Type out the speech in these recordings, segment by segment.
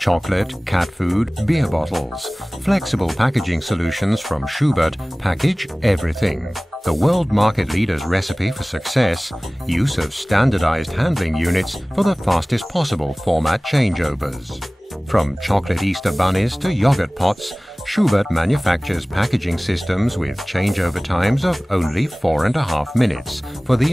Chocolate, cat food, beer bottles. Flexible packaging solutions from Schubert package everything. The world market leader's recipe for success, use of standardized handling units for the fastest possible format changeovers. From chocolate Easter bunnies to yogurt pots, Schubert manufactures packaging systems with changeover times of only four and a half minutes for the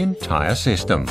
entire system.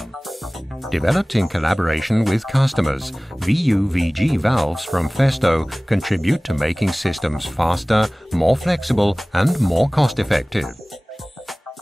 Developed in collaboration with customers, VUVG valves from Festo contribute to making systems faster, more flexible and more cost-effective.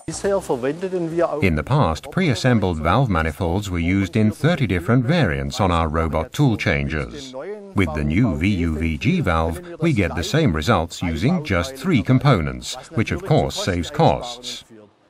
In the past, pre-assembled valve manifolds were used in 30 different variants on our robot tool changers. With the new VUVG valve, we get the same results using just three components, which of course saves costs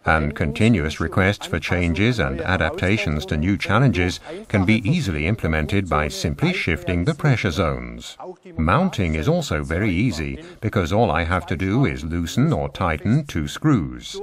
and continuous requests for changes and adaptations to new challenges can be easily implemented by simply shifting the pressure zones. Mounting is also very easy because all I have to do is loosen or tighten two screws.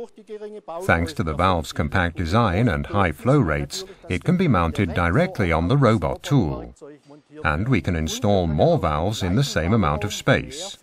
Thanks to the valve's compact design and high flow rates, it can be mounted directly on the robot tool. And we can install more valves in the same amount of space.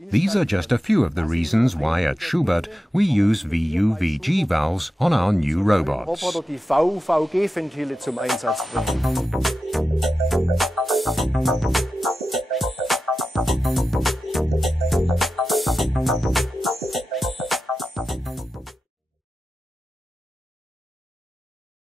These are just a few of the reasons why at Schubert we use VUVG G valves on our new robots.